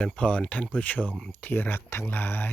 เจริญพรท่านผู้ชมที่รักทั้งหลาย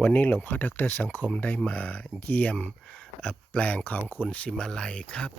วันนี้หลวงพ่อดรสังคมได้มาเยี่ยมแปลงของคุณสิมาลัยครับ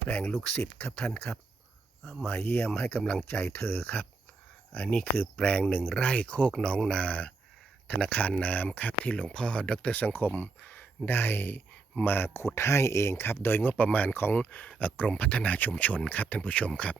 แปลงลูกศิษย์ครับท่านครับ มาเยี่ยมให้กำลังใจเธอครับ อันนี้คือแปลงหนึ่งไร่โคกน้องนา ธนาคารน้ำครับที่หลวงพ่อดรสังคมได้มาขุดให้เองครับ โดยงบประมาณของกรมพัฒนาชุมชนครับท่านผู้ชมครับ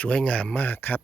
สวยงามมากครับ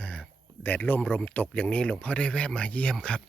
อ่า แดดร่มลมตกอย่างนี้หลวงพ่อได้แวะมาเยี่ยมครับ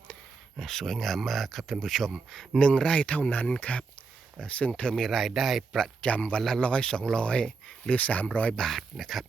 สวยงามมากครับท่านผู้ชมหนึ่งไร่เท่านั้นครับ ซึ่งเธอมีรายได้ประจำวันละร้อยสองร้อยหรือ 300 บาทนะครับ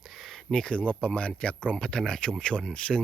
นี่คืองบประมาณจากกรมพัฒนาชุมชน ซึ่ง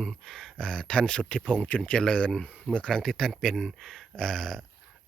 ท่านสุทธิพงษ์จุนเจริญ เมื่อครั้งที่ท่านเป็น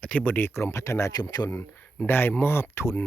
อธิบดีกรมพัฒนาชุมชนได้มอบทุน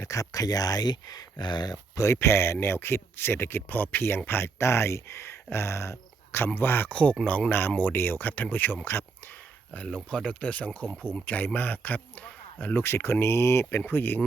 นะครับขยายเผยแผ่แนวคิดเศรษฐกิจพอเพียงภายใต้อ่อ คำว่าโคกหนองนาโมเดลครับท่านผู้ชมครับหลวงพ่อดรสังคมภูมิใจมากครับ ลูกศิษย์คนนี้เป็นผู้หญิง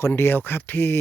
คนเดียวครับที่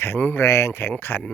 แข็งแรงแข็งขัน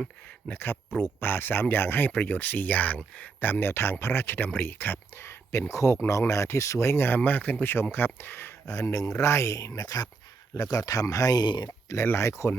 นะครับปลูกป่าสามอย่างให้ประโยชน์สี่อย่าง ตามแนวทางพระราชดำริครับ เป็นโคกน้องนาที่สวยงามมากท่านผู้ชมครับหนึ่งไร่นะครับ แล้วก็ทำให้หลาย ๆ คน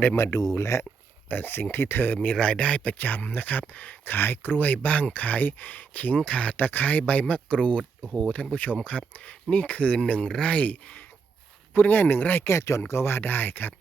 ได้มาดูและ สิ่งที่เธอมีรายได้ประจำนะครับ ขายกล้วยบ้างขายขิงข่าตะไคร้ใบมะกรูดโอ้โหท่านผู้ชมครับ นี่คือหนึ่งไร่พูดง่ายหนึ่งไร่แก้จนก็ว่าได้ครับ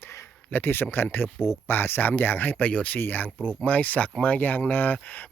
และที่สำคัญเธอปลูกป่าสามอย่างให้ประโยชน์สี่อย่าง ปลูกไม้สักไม้ยางนา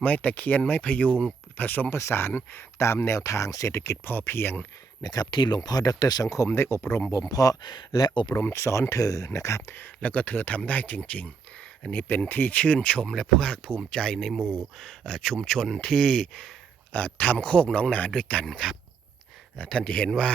ไม้ตะเคียนไม้พยุงผสมผสานตามแนวทางเศรษฐกิจพอเพียงนะครับที่หลวงพ่อดรสังคมได้อบรมบ่มเพาะ และอบรมสอนเธอนะครับ แล้วก็เธอทำได้จริง ๆ อันนี้เป็นที่ชื่นชมและภาคภูมิใจในหมู่ชุมชนที่ทำโคกหน้องนาด้วยกันครับ ท่านจะเห็นว่า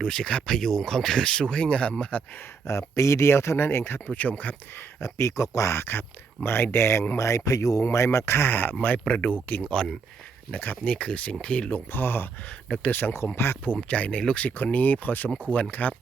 ดูสิครับพยูงของเธอสวยงามมากปีเดียวเท่านั้นเองครับผู้ชมครับ ปีกว่าๆครับ ไม้แดงไม้พยูงไม้มะค่า ไม้ประดูกิ่งอ่อนนะครับนี่คือสิ่งที่หลวงพ่อ ดรสังคมภาคภูมิใจในลูกศิษย์คนนี้พอสมควรครับ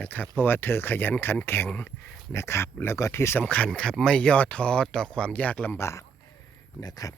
นะครับ เพราะว่าเธอขยันขันแข็งนะครับ แล้วก็ที่สำคัญครับไม่ย่อท้อต่อความยากลำบากนะครับ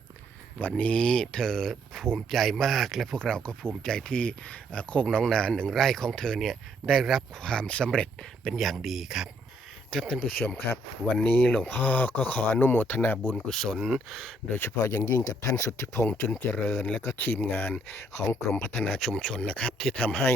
วันนี้เธอภูมิใจมากและพวกเราก็ภูมิใจที่โคกน้องนาหนึ่งไร่ของเธอเนี่ยได้รับความสำเร็จเป็นอย่างดีครับ ครับท่านผู้ชมครับ วันนี้หลวงพ่อก็ขออนุโมทนาบุญกุศล โดยเฉพาะอย่างยิ่งกับท่านสุทธิพงษ์จุนเจริญ และก็ทีมงานของกรมพัฒนาชุมชนนะครับ ที่ทำให้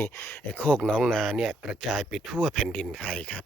โคกน้องนาเนี่ยกระจายไปทั่วแผ่นดินไทยครับ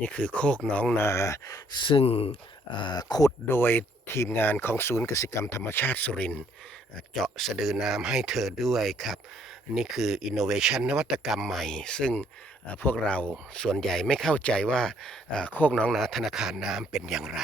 นี่คือโคกน้องนา ซึ่งขุดโดย ทีมงานของศูนย์กสิกรรมธรรมชาติสุรินเจาะสะดือน้ำให้เธอด้วยครับ นี่คืออินโนเวชันนวัตกรรมใหม่ ซึ่งพวกเราส่วนใหญ่ไม่เข้าใจว่าโคกน้องนาธนาคารน้ำเป็นอย่างไร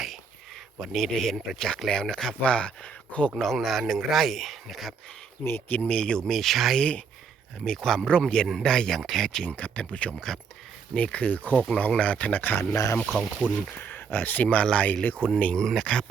วันนี้ได้เห็นประจักษ์แล้วนะครับว่าโคกน้องนาหนึ่งไร่นะครับ มีกินมีอยู่มีใช้ มีความร่มเย็นได้อย่างแท้จริงครับท่านผู้ชมครับ นี่คือโคกน้องนาธนาคารน้ำของคุณ สิมาลัยหรือคุณหนิงนะครับ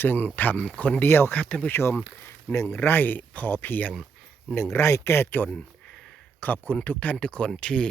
ซึ่งทำคนเดียวครับท่านผู้ชมหนึ่งไร่พอเพียงหนึ่งไร่แก้จน ขอบคุณทุกท่านทุกคนที่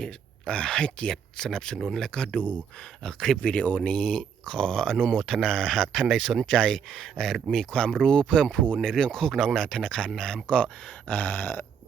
ให้เกียรติสนับสนุนและก็ดูคลิปวิดีโอนี้ ขออนุโมทนาหากท่านใดสนใจ มีความรู้เพิ่มพูนในเรื่องโคกน้องนาธนาคารน้ำก็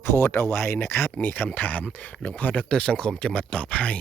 โพสต์เอาไว้นะครับ มีคำถามหลวงพ่อดรสังคมจะมาตอบให้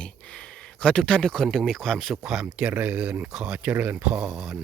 ขอทุกท่านทุกคนจงมีความสุขความเจริญ ขอเจริญพร